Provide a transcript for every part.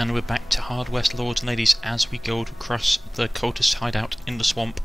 And we're back to Hard West, lords and ladies, as we go to cross the cultist hideout in the swamp.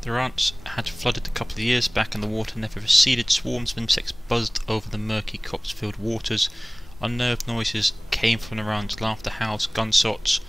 The rants had flooded a couple of years back and the water never receded. Swarms of insects buzzed over the murky copse-filled waters. Unnerved noises came from the rants, laughter, howls, gunshots,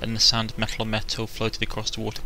and the sound of metal on metal floated across the water,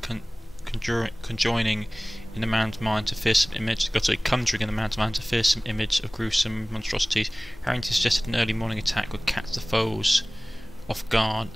con conjoining in the man's mind a fearsome image, got a conjuring in the man's mind a fearsome image of gruesome monstrosities. Harrington suggested an early morning attack would catch the foes off guard.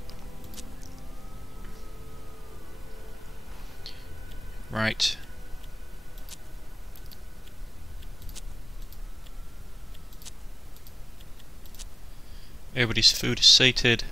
Right. Everybody's food is sated.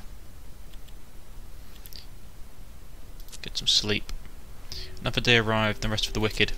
Get some sleep. Another day arrived, the rest of the wicked.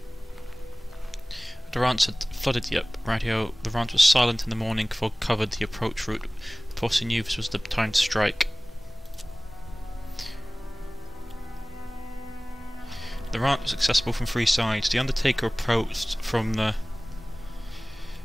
Rants had flooded the radio. The rant was silent in the morning, fog covered the approach route. Posse knew this was the time to strike. The rant was accessible from three sides. The Undertaker approached from the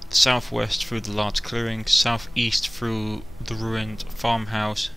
southwest through the large clearing, southeast through the ruined farmhouse,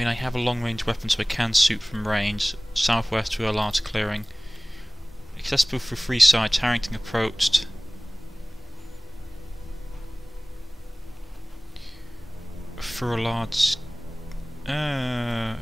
mean, I have a long-range weapon so I can shoot from range, southwest through a large clearing. Accessible through three sides, Harrington approached. Through a large... Uh,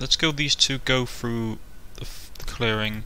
let's go these two go through the, the clearing.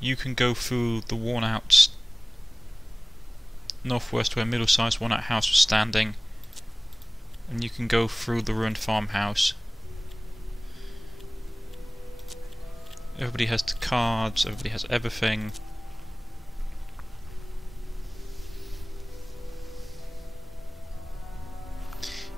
You can go through the worn out northwest where middle-sized one-out house was standing and you can go through the ruined farmhouse. Everybody has the cards, everybody has everything.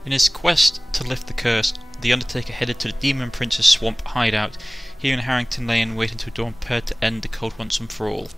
In his quest to lift the curse, the Undertaker headed to the Demon Prince's swamp hideout. He and Harrington lay in wait until dawn prepared to end the cult once and for all.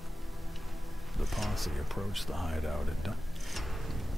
The posse approached the hideout at.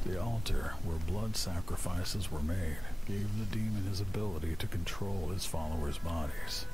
The altar, where blood sacrifices were made, gave the demon his ability to control his followers' bodies.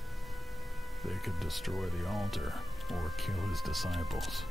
They could destroy the altar or kill his disciples.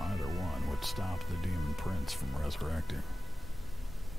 Either one would stop the demon prince from resurrecting.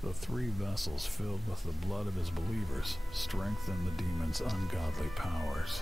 The three vessels filled with the blood of his believers strengthened the demon's ungodly powers.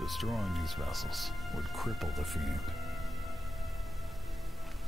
Destroying these vessels would cripple the fiend.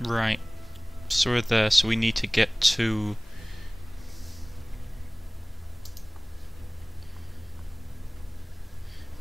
Right. So we're there, so we need to get to...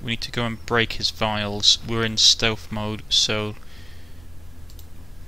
We need to go and break his vials. We're in stealth mode, so...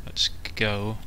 Let's go.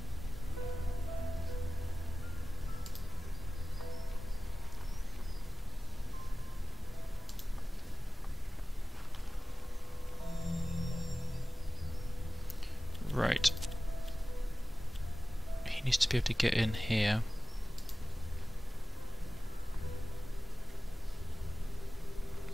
Be able to get in here.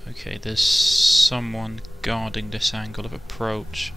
Okay, there's someone guarding this angle of approach.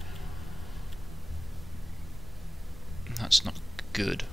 That's not good.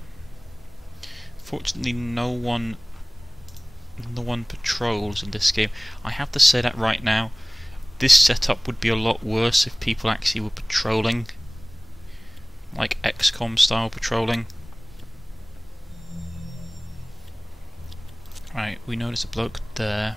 Fortunately, no one no one patrols in this game. I have to say that right now. This setup would be a lot worse if people actually were patrolling. Like XCOM style patrolling. Right, we notice a bloke there.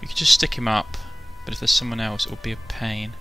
We could just stick him up, but if there's someone else it would be a pain.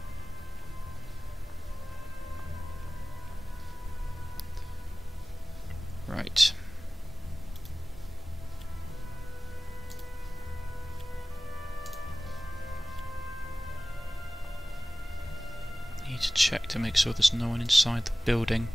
Right. Need to check to make sure there's no one inside the building.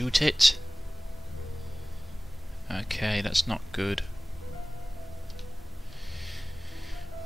Shoot it. Okay, that's not good.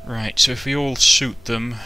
Right, so if we all shoot them...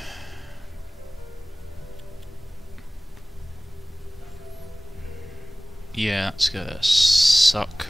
Yeah, that's gonna suck.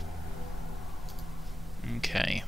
Okay.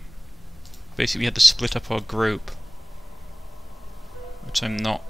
Basically we had to split up our group. Which I'm not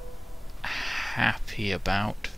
happy about.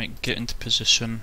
Right, get into position.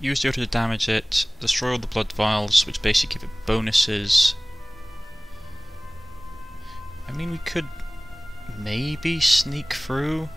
Use the auto to damage it, destroy all the blood vials, which basically give it bonuses. I mean, we could maybe sneak through.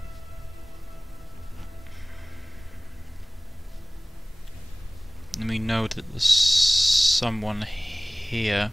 And we know that there's someone here.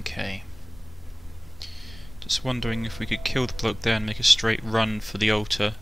Okay. Just wondering if we could kill the bloke there and make a straight run for the altar.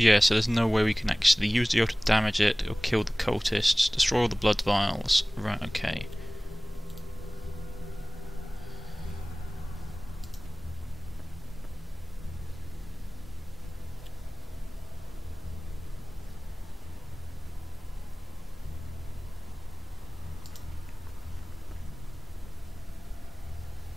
Yeah, so there's no way we can actually use the altar to damage it or kill the cultists, destroy all the blood vials. Right, okay.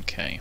Okay.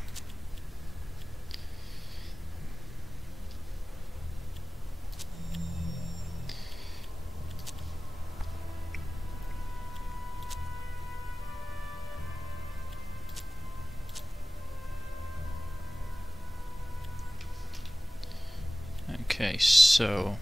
Okay, so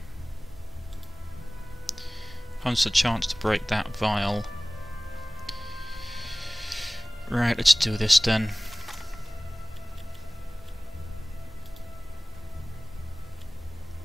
Hunts a chance to break that vial. Right, let's do this then.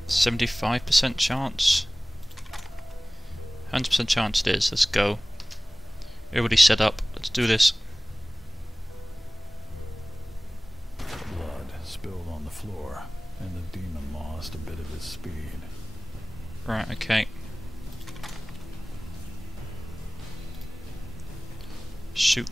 Seventy-five percent chance. Hundred percent chance it is. Let's go. Everybody set up. Let's do this.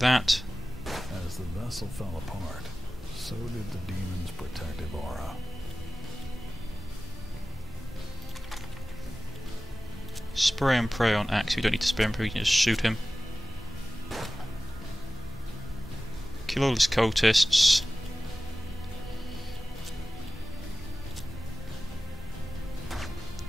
That. As the vessel fell apart, so did the demon's protective aura. Spray and pray on Axe. We don't need to spray and pray. We can just shoot him. Kill all his cultists.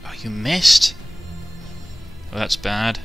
Oh, you missed? Oh, that's bad.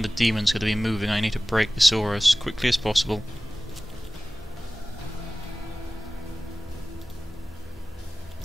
The demon's going to be moving, I need to break this aura as quickly as possible.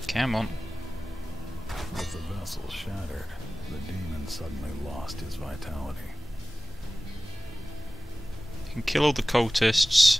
Come on. With the vessel shattered, the demon suddenly lost his vitality. You can kill all the cultists.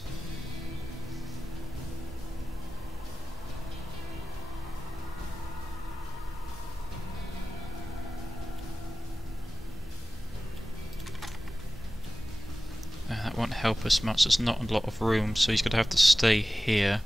Help us much, there's not a lot of room, so he's going to have to stay here.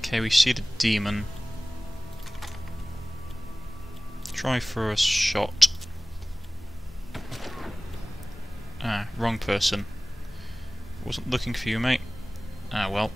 Okay, we see the demon. Try for a shot. Ah, wrong person. Wasn't looking for you, mate. Ah, well.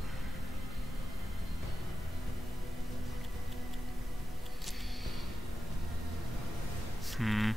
Hmm.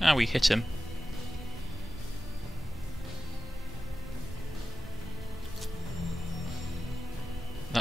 Ah, we hit him.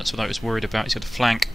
That's what I was worried about. He's got a flank.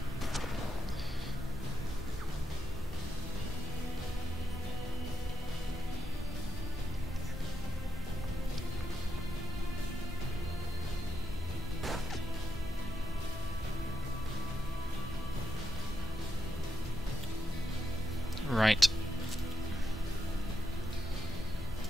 Right.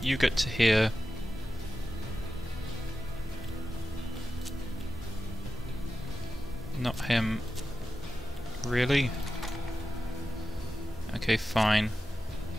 You get to here. Really? Okay, fine.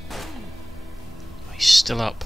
Oh, he's still up.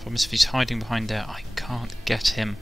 Promise if he's hiding behind there, I can't get him.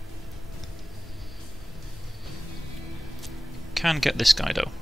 Can get this guy though.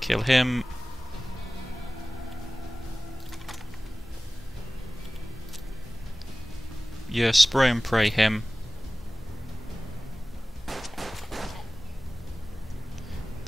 Kill him. Yeah, spray and pray him.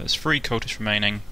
There's three cultists remaining.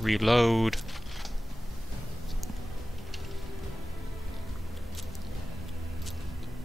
Reload.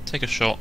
Take a shot.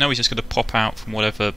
Know he's just going to pop out from whatever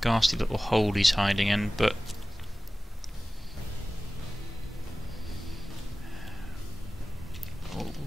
ghastly little hole he's hiding in, but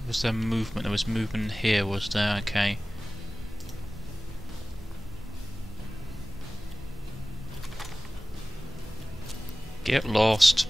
was there movement? There was movement here, was there? Okay. Get lost.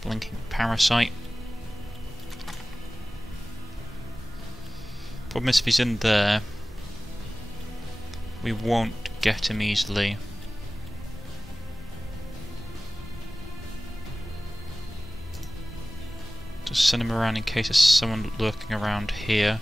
Blinking parasite. Problem is if he's in there, we won't get him easily. Just send him around in case there's someone lurking around here.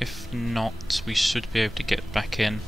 If not, we should be able to get back in.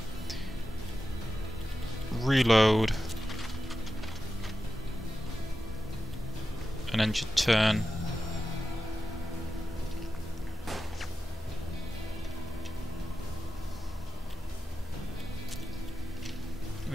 Reload. And then just turn.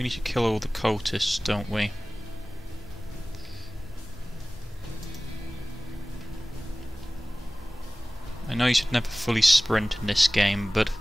Need to kill all the cultists, don't we? I know you should never fully sprint in this game, but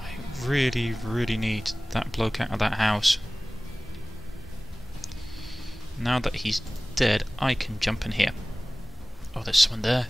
I really, really need that bloke out of that house. Now that he's dead, I can jump in here. Oh, there's someone there.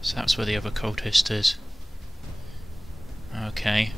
So that's where the other cultist is. Okay.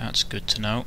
That's good to know.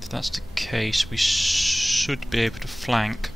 If that's the case, we should be able to flank.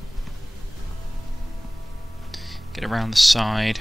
Get around the side.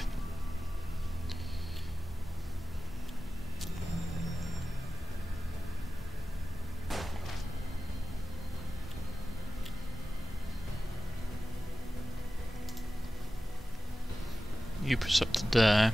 You push up to there.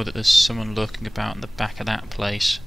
Know that there's someone lurking about in the back of that place.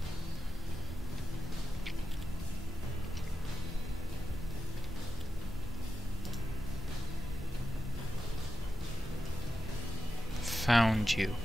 found you.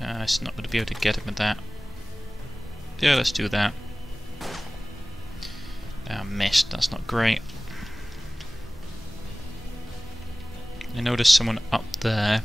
Uh, it's not going to be able to get him with that. Yeah, let's do that. Uh, missed, that's not great. I noticed someone up there.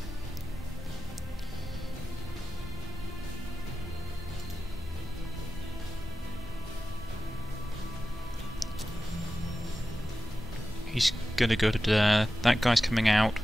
He's gonna go to there. That guy's coming out.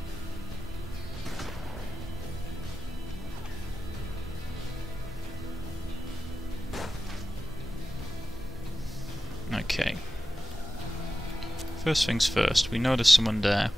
Okay. First things first, we there's someone there.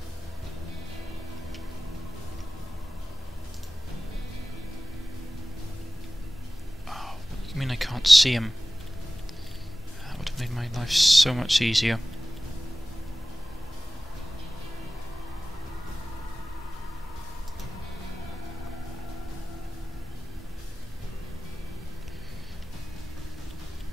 Oh, you mean I can't see him? That would have made my life so much easier.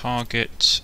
Target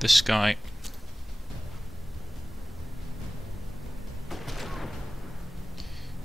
this guy.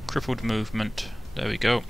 Crippled movement. There we go.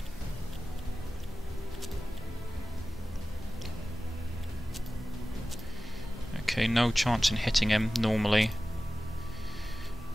Okay, no chance in hitting him normally.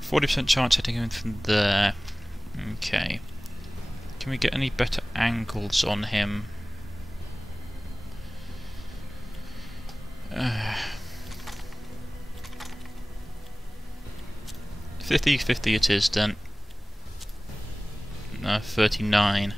40% chance hitting him from there. Okay. Can we get any better angles on him? 50-50 it is then. No, 39.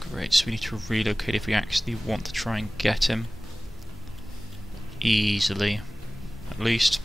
Great, so we need to relocate if we actually want to try and get him. Easily. At least.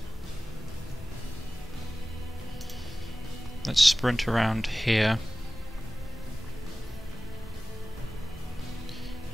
Let's sprint around here.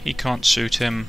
He can't shoot him.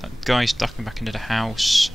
That guy's ducking back into the house.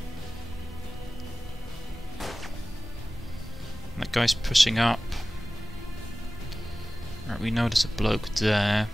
That guy's pushing up. Right, we know there's a bloke there.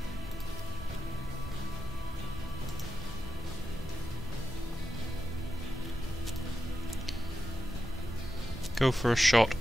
Go for a shot.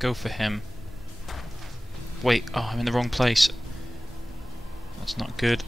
Go for him. Wait, oh, I'm in the wrong place. That's not good.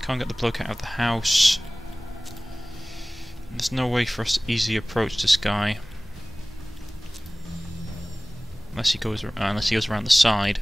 Can't get the bloke out of the house. There's no way for us to easily approach this guy. Unless he goes, uh, unless he goes around the side.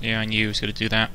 Yeah, I knew he was going to do that.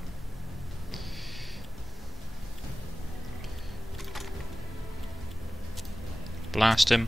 Blast him.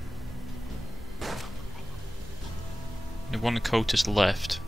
The one Kota's left.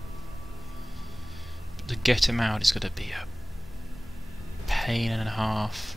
But to get him out is going to be a pain and a half.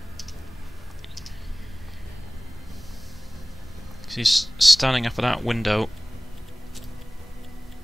He's standing up at that window.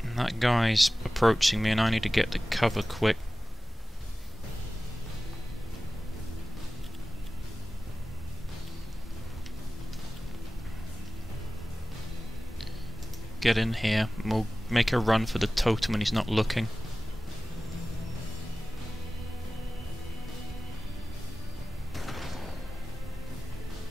And that guy's approaching me and I need to get to cover quick. Get in here and we'll make a run for the totem when he's not looking.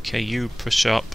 Okay, you push up.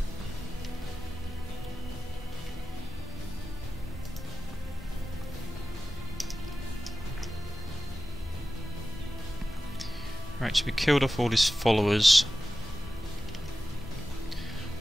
So we killed off all his followers.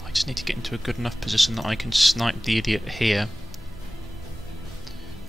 I just need to get into a good enough position that I can snipe the idiot here.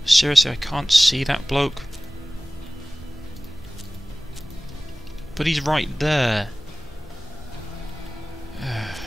Seriously, I can't see that bloke. But he's right there. of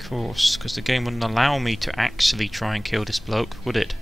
course, because the game wouldn't allow me to actually try and kill this bloke, would it?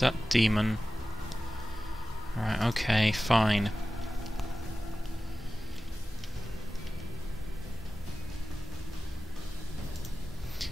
That demon. Right, okay, fine.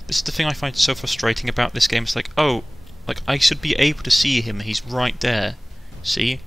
This is the thing I find so frustrating about this game. It's like, oh, like I should be able to see him. He's right there. See?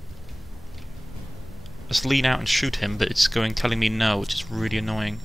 Let's lean out and shoot him, but it's going telling me no, which is really annoying.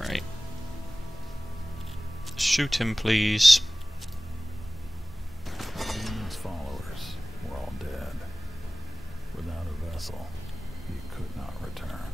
Right. Shoot him, please. Demon's followers were all dead. Without a vessel, he could not return.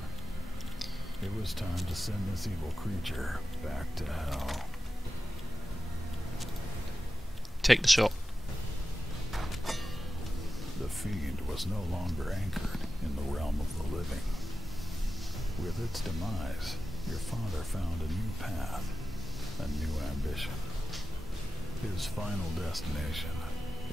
It was time to send this evil creature back to hell. Take the shot. The fiend was no longer anchored in the realm of the living. With its demise, your father found a new path, a new ambition. His final destination,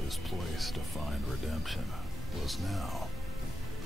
his place to find redemption, was now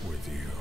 with you.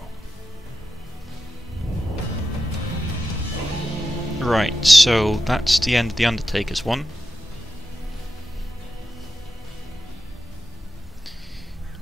Right, so that's the end of the Undertaker's one.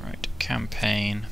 Right, campaign.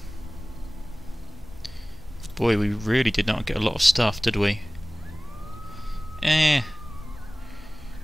Boy, we really did not get a lot of stuff, did we? Eh.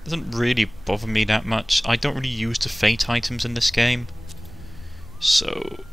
Doesn't really bother me that much. I don't really use the fate items in this game. So...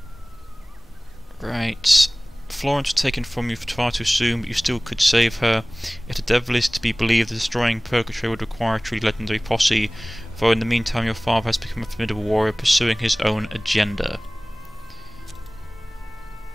Right. Florence was taken from you far too soon, but you still could save her. If the devil is to be believed, the destroying Purgatory would require a truly legendary posse, though in the meantime your father has become a formidable warrior pursuing his own agenda.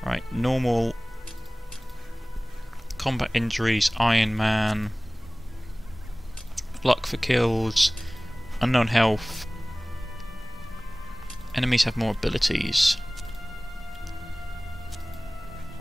Right, normal combat injuries, Iron Man, luck for kills, unknown health, enemies have more abilities.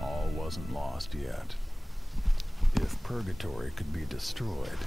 All wasn't lost yet. If Purgatory could be destroyed,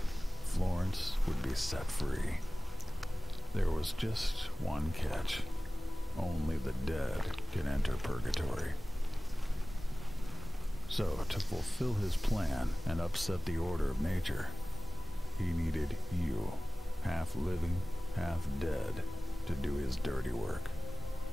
Florence would be set free. There was just one catch. Only the dead can enter Purgatory. So, to fulfill his plan and upset the order of nature, he needed you, half living, half dead, to do his dirty work.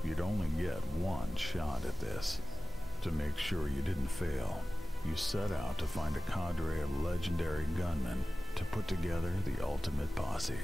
You'd only get one shot at this. To make sure you didn't fail, you set out to find a cadre of legendary gunmen to put together the ultimate posse.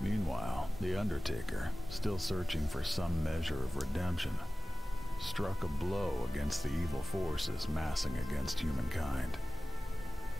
Meanwhile, The Undertaker, still searching for some measure of redemption, struck a blow against the evil forces massing against humankind.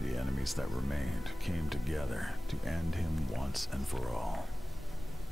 The enemies that remained came together to end him once and for all.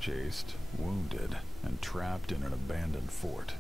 Chased, wounded, and trapped in an abandoned fort,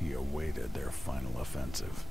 he awaited their final offensive.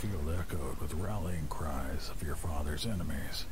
Battlefield echoed with rallying cries of your father's enemies.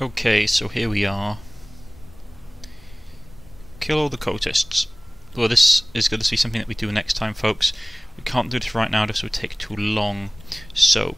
Okay, so here we are. Kill all the cultists. Well, this is going to be something that we do next time, folks. We can't do this right now, this would take too long. So,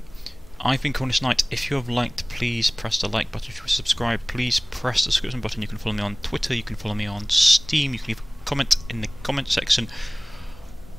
I've been Cornish Knight. If you have liked, please press the like button. If you subscribe, please press the subscription button. You can follow me on Twitter, you can follow me on Steam, you can leave a comment in the comment section.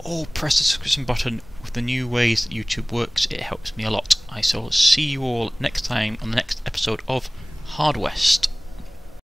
Or press the subscription button with the new ways that YouTube works. It helps me a lot. I shall see you all next time on the next episode of Hard West.